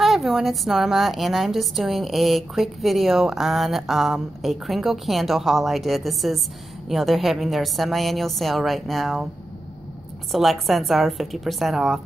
Hi everyone, it's Norma and I'm just doing a quick video on um, a Kringle candle haul I did. This is, you know, they're having their semi-annual sale right now. Select scents are 50% off.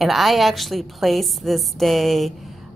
And I actually placed this day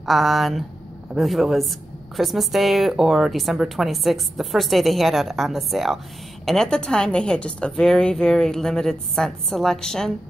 on, I believe it was Christmas Day or December 26th, the first day they had it on the sale. And at the time they had just a very, very limited scent selection.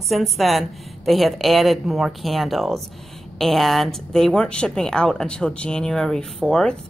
Since then, they have added more candles and they weren't shipping out until January 4th.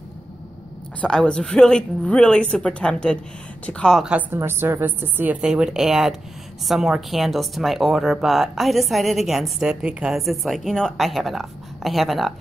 So I was really, really super tempted to call customer service to see if they would add some more candles to my order, but I decided against it because it's like, you know, I have enough. I have enough.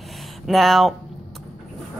Now,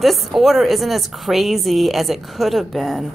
this order isn't as crazy as it could have been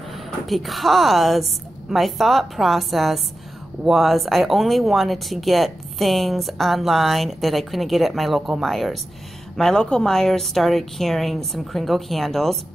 because my thought process was I only wanted to get things online that I couldn't get at my local Meijers. My local Meijers started carrying some Kringle candles,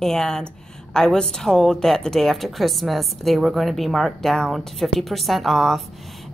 and I was told that the day after Christmas they were going to be marked down to 50% off,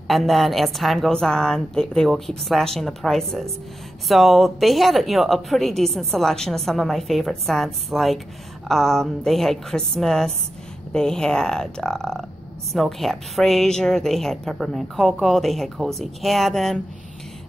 and then as time goes on, they, they will keep slashing the prices. So they had a, you know a pretty decent selection of some of my favorite scents, like um, they had Christmas, they had. Uh, snow-capped Fraser, they had peppermint cocoa, they had cozy cabin.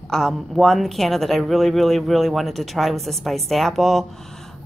Um, one candle that I really, really, really wanted to try was the spiced apple.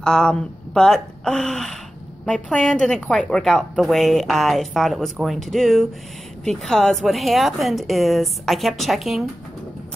Um, but uh, my plan didn't quite work out the way I thought it was going to do because what happened is I kept checking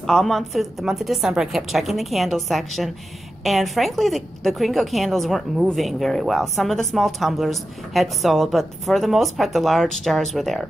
all month through the month of December. I kept checking the candle section and frankly, the, the candles weren't moving very well. Some of the small tumblers had sold, but for the most part, the large jars were there.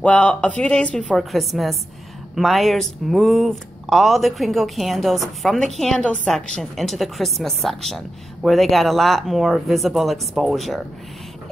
Well, a few days before Christmas, Meijers moved all the Kringle candles from the candle section into the Christmas section, where they got a lot more visible exposure.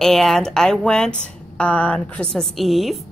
And I went on Christmas Eve,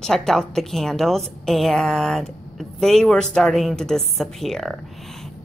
checked out the candles, and they were starting to disappear.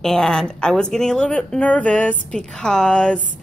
And I was getting a little bit nervous because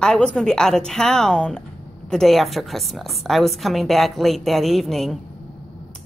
I was going to be out of town the day after Christmas. I was coming back late that evening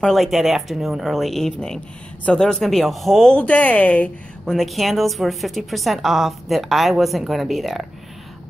or late that afternoon, early evening. So there was going to be a whole day when the candles were 50% off that I wasn't going to be there.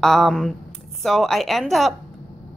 Um, so I end up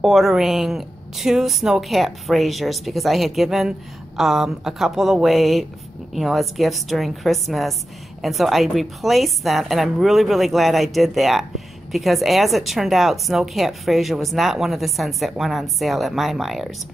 ordering two snow-capped Frasers because I had given um, a couple away, you know, as gifts during Christmas. And so I replaced them, and I'm really, really glad I did that because as it turned out, Snowcap Fraser was not one of the scents that went on sale at my Meijers.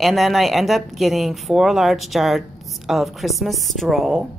And then I end up getting four large jars of Christmas Stroll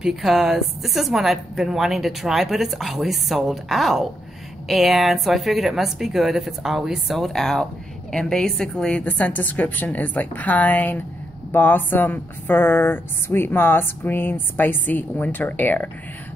because this is one I've been wanting to try, but it's always sold out. And so I figured it must be good if it's always sold out. And basically, the scent description is like pine, balsam, fir, sweet moss, green, spicy, winter air.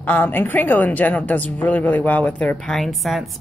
Um, and Kringle in general does really, really well with their pine scents.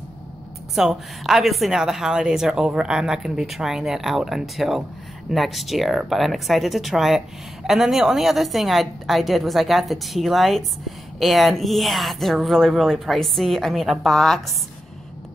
So obviously now the holidays are over. I'm not going to be trying that out until next year, but I'm excited to try it. And then the only other thing I, I did was I got the tea lights. And yeah, they're really, really pricey. I mean, a box,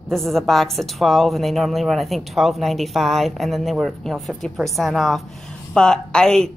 this is a box of 12 and they normally run, I think, $12.95. And then they were, you know, 50% off. But I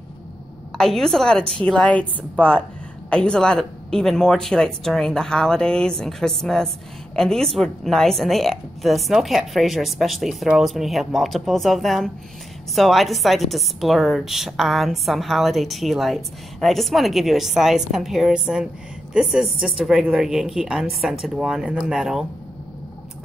I use a lot of tea lights, but I use a lot of even more tea lights during the holidays and Christmas. And these were nice, and they the Snowcap Fraser especially throws when you have multiples of them. So I decided to splurge on some holiday tea lights. And I just want to give you a size comparison. This is just a regular Yankee unscented one in the metal.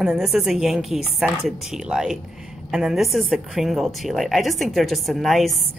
And then this is a Yankee scented tea light. And then this is the Kringle tea light. I just think they're just a nice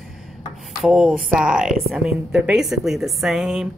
full size. I mean, they're basically the same,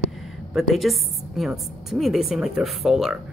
but they just, you know, to me, they seem like they're fuller.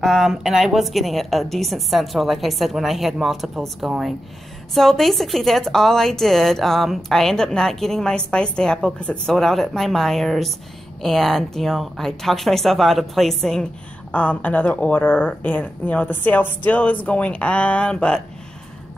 Um, and I was getting a, a decent central, like I said, when I had multiples going. So basically, that's all I did. Um, I ended up not getting my spiced apple because it sold out at my Meijers. And, you know, I talked myself out of placing um, another order. And, you know, the sale still is going on, but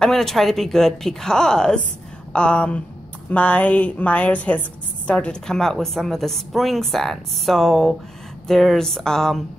I'm going to try to be good because um, my Meijers has started to come out with some of the spring scents. So there's, um,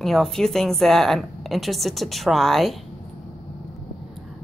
you know, a few things that I'm interested to try.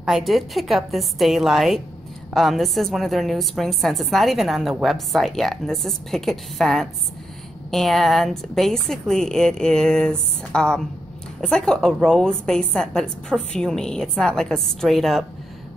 I did pick up this Daylight. Um, this is one of their new spring scents. It's not even on the website yet. And this is Picket Fence. And basically it is, um, it's like a, a rose base scent, but it's perfumy. It's not like a straight up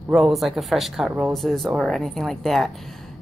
rose, like a fresh cut roses or anything like that.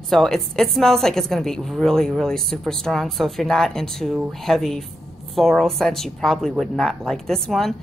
So it's it smells like it's going to be really, really super strong. So if you're not into heavy floral scents, you probably would not like this one.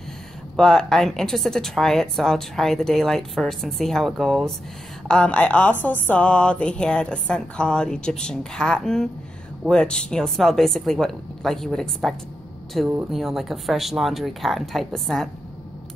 But I'm interested to try it, so I'll try the Daylight first and see how it goes. Um, I also saw they had a scent called Egyptian Cotton, which, you know, smelled basically what like you would expect to, you know, like a fresh laundry cotton type of scent.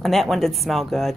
And that one did smell good.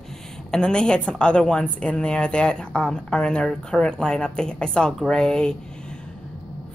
And then they had some other ones in there that um, are in their current lineup. They, I saw gray,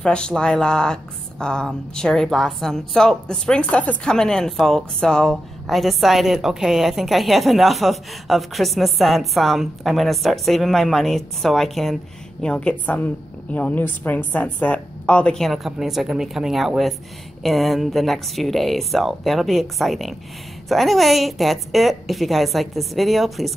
fresh lilacs, um, cherry blossom. So the spring stuff is coming in, folks. So I decided, okay, I think I have enough of, of Christmas scents. Um, I'm going to start saving my money so I can, you know, get some, you know, new spring scents that all the candle companies are going to be coming out with in the next few days. So that'll be exciting. So anyway, that's it. If you guys like this video, please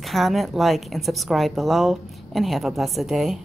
comment, like, and subscribe below. And have a blessed day.